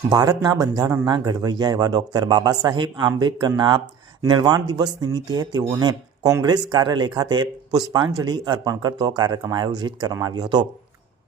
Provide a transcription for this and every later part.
ભારતના બંધારણના ઘડવૈયા એવા ડૉક્ટર બાબા સાહેબ આંબેડકરના નિર્વાણ દિવસ નિમિત્તે તેઓને કોંગ્રેસ કાર્યાલય ખાતે પુષ્પાંજલિ અર્પણ કરતો કાર્યક્રમ આયોજિત કરવામાં આવ્યો હતો.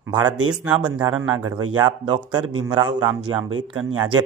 ભારત દેશના બંધારણના ઘડવૈયા ડૉક્ટર ભીમરાવ રામજી આંબેડકરની આજે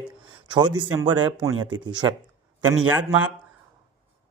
છ ડિસેમ્બરે પુણ્યતિથિ છે. તેમની યાદમાં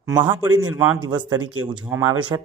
મહાપરિનિર્વાણ દિવસ તરીકે ઉજવવામાં આવે છે.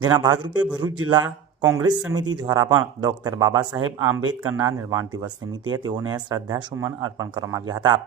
જેના ભાગરૂપે ભરૂચ જિલ્લા કોંગ્રેસ સમિતિ દ્વારા પણ ડૉક્ટર બાબા સાહેબ આંબેડકરના નિર્વાણ દિવસ નિમિત્તે તેઓને શ્રદ્ધાસુમન અર્પણ કરવામાં આવ્યા હતા.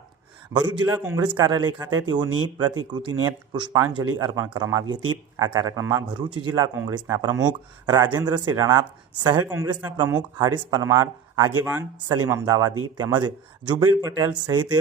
ભરૂચ જિલ્લા કોંગ્રેસ કાર્યાલય ખાતે તેઓની પ્રતિકૃતિને પુષ્પાંજલિ અર્પણ કરવામાં આવી હતી. આ કાર્યક્રમમાં ભરૂચ જિલ્લા કોંગ્રેસના પ્રમુખ રાજેન્દ્રસિંહ રાણા શહેર કોંગ્રેસના પ્રમુખ હારિસ પરમાર, આગેવાન સલીમ અમદાવાદી તેમજ જુબેર પટેલ સહિત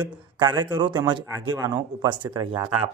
કાર્યકરો તેમજ આગેવાનો ઉપસ્થિત રહ્યા હતા.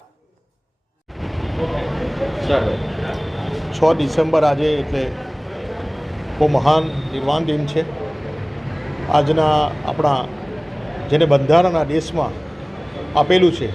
છ ડિસેમ્બર આજે એટલે બહુ મહાન નિર્વાણ દિન છે. આજના આપણા જેને બંધારણના દેશમાં આપેલું છે,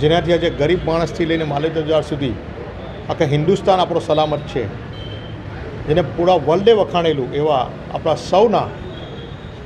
જેનાથી આજે ગરીબ માણસથી લઈને માલેદાર સુધી આખા હિન્દુસ્તાન આપણો સલામત છે. જેને પૂરા વર્લ્ડે વખાણેલું એવા આપણા સૌના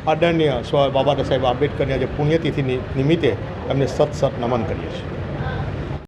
આદરણીય સ્વ બાબા સાહેબ આંબેડકરની આજે પુણ્યતિથિ નિમિત્તે એમને સત સત નમન કરીએ છીએ.